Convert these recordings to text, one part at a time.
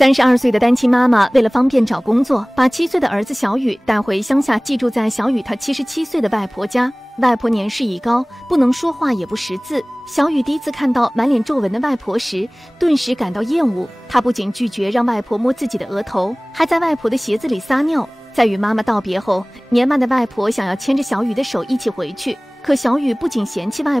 三十二岁的单亲妈妈为了方便找工作，把七岁的儿子小雨带回乡下寄住在小雨他七十七岁的外婆家。外婆年事已高，不能说话也不识字。小雨第一次看到满脸皱纹的外婆时，顿时感到厌恶。他不仅拒绝让外婆摸自己的额头，还在外婆的鞋子里撒尿。在与妈妈道别后，年迈的外婆想要牵着小雨的手一起回去，可小雨不仅嫌弃外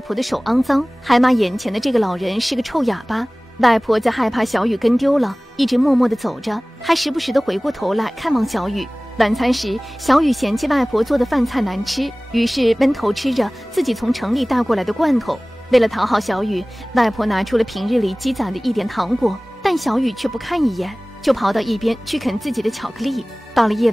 婆的手肮脏，还骂眼前的这个老人是个臭哑巴。外婆在害怕小雨跟丢了，一直默默地走着，还时不时地回过头来看望小雨。晚餐时，小雨嫌弃外婆做的饭菜难吃，于是闷头吃着自己从城里带过来的罐头。为了讨好小雨，外婆拿出了平日里积攒的一点糖果，但小雨却不看一眼，就跑到一边去啃自己的巧克力。到了夜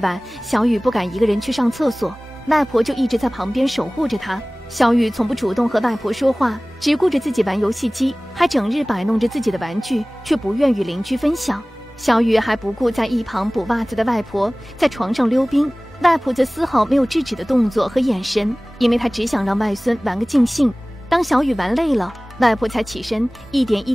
晚，小雨不敢一个人去上厕所，外婆就一直在旁边守护着她。小雨从不主动和外婆说话，只顾着自己玩游戏机，还整日摆弄着自己的玩具，却不愿与邻居分享。小雨还不顾在一旁补袜子的外婆在床上溜冰，外婆则丝毫没有制止的动作和眼神，因为她只想让外孙玩个尽兴。当小雨玩累了，外婆才起身，一点一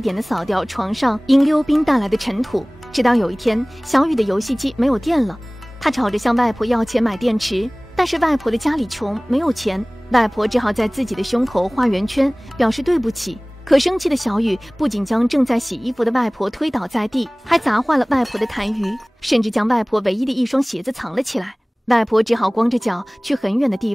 点地扫掉床上因溜冰带来的尘土。直到有一天，小雨的游戏机没有电了，她吵着向外婆要钱买电池，但是外婆的家里穷，没有钱。外婆只好在自己的胸口画圆圈，表示对不起。可生气的小雨不仅将正在洗衣服的外婆推倒在地，还砸坏了外婆的痰盂，甚至将外婆唯一的一双鞋子藏了起来。外婆只好光着脚去很远的地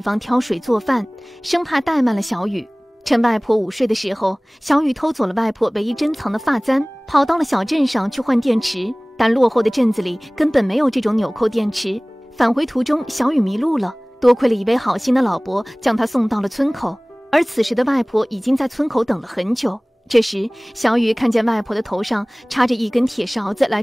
方挑水做饭，生怕怠慢了小雨。趁外婆午睡的时候，小雨偷走了外婆唯一珍藏的发簪，跑到了小镇上去换电池。但落后的镇子里根本没有这种纽扣电池。返回途中，小雨迷路了。多亏了一位好心的老伯，将他送到了村口。而此时的外婆已经在村口等了很久。这时，小雨看见外婆的头上插着一根铁勺子来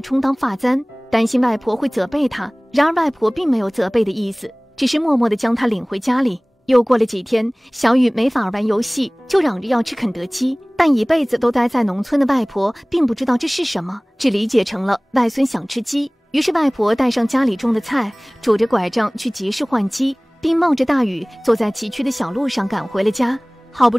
充当发簪，担心外婆会责备他。然而，外婆并没有责备的意思，只是默默地将他领回家里。又过了几天，小雨没法玩游戏，就嚷着要吃肯德基。但一辈子都待在农村的外婆并不知道这是什么，只理解成了外孙想吃鸡。于是，外婆带上家里种的菜，拄着拐杖去集市换鸡。并冒着大雨，坐在崎岖的小路上赶回了家。好不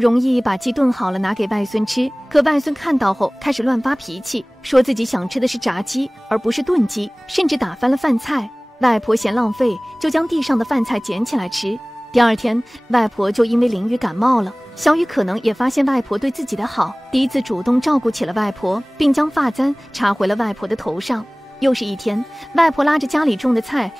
容易把鸡炖好了，拿给外孙吃。可外孙看到后，开始乱发脾气，说自己想吃的是炸鸡，而不是炖鸡，甚至打翻了饭菜。外婆嫌浪费，就将地上的饭菜捡起来吃。第二天，外婆就因为淋雨感冒了。小雨可能也发现外婆对自己的好，第一次主动照顾起了外婆，并将发簪插回了外婆的头上。又是一天，外婆拉着家里种的菜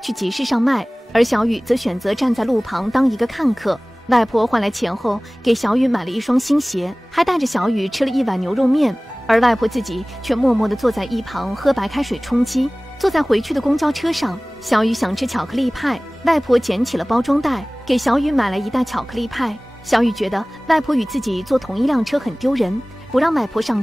去集市上卖。而小雨则选择站在路旁当一个看客。外婆换来钱后，给小雨买了一双新鞋，还带着小雨吃了一碗牛肉面。而外婆自己却默默地坐在一旁喝白开水充饥。坐在回去的公交车上，小雨想吃巧克力派，外婆捡起了包装袋，给小雨买了一袋巧克力派。小雨觉得外婆与自己坐同一辆车很丢人，不让外婆上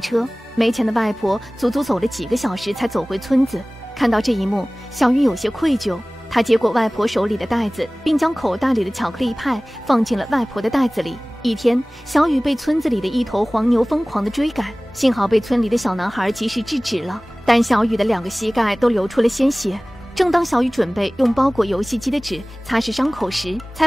车。没钱的外婆足足走了几个小时才走回村子。看到这一幕，小雨有些愧疚。他接过外婆手里的袋子，并将口袋里的巧克力派放进了外婆的袋子里。一天，小雨被村子里的一头黄牛疯狂地追赶，幸好被村里的小男孩及时制止了，但小雨的两个膝盖都流出了鲜血。正当小雨准备用包裹游戏机的纸擦拭伤口时，才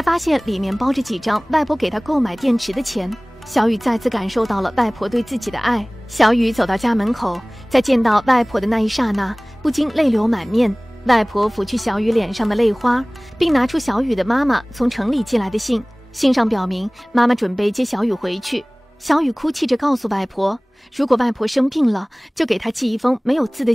发现里面包着几张外婆给他购买电池的钱。小雨再次感受到了外婆对自己的爱。小雨走到家门口，在见到外婆的那一刹那，不禁泪流满面。外婆拂去小雨脸上的泪花，并拿出小雨的妈妈从城里寄来的信。信上表明，妈妈准备接小雨回去。小雨哭泣着告诉外婆，如果外婆生病了，就给她寄一封没有字的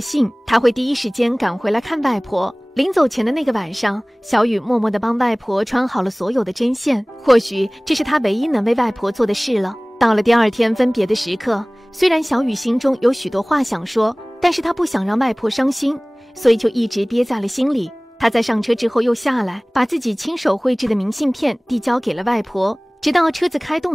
信，她会第一时间赶回来看外婆。临走前的那个晚上，小雨默默地帮外婆穿好了所有的针线，或许这是她唯一能为外婆做的事了。到了第二天分别的时刻，虽然小雨心中有许多话想说，但是她不想让外婆伤心。所以就一直憋在了心里。他在上车之后又下来，把自己亲手绘制的明信片递交给了外婆。直到车子开动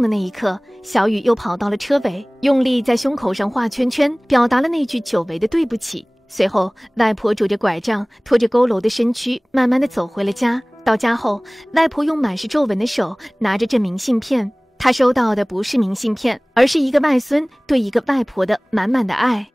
的那一刻，小雨又跑到了车尾，用力在胸口上画圈圈，表达了那句久违的对不起。随后，外婆拄着拐杖，拖着佝偻的身躯，慢慢的走回了家。到家后，外婆用满是皱纹的手拿着这明信片，她收到的不是明信片，而是一个外孙对一个外婆的满满的爱。